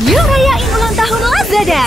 Yuk rayain ulang tahun Lazada.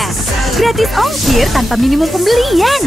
Gratis ongkir tanpa minimum pembelian.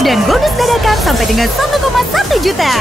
Dan bonus dadakan sampai dengan 1,1 juta.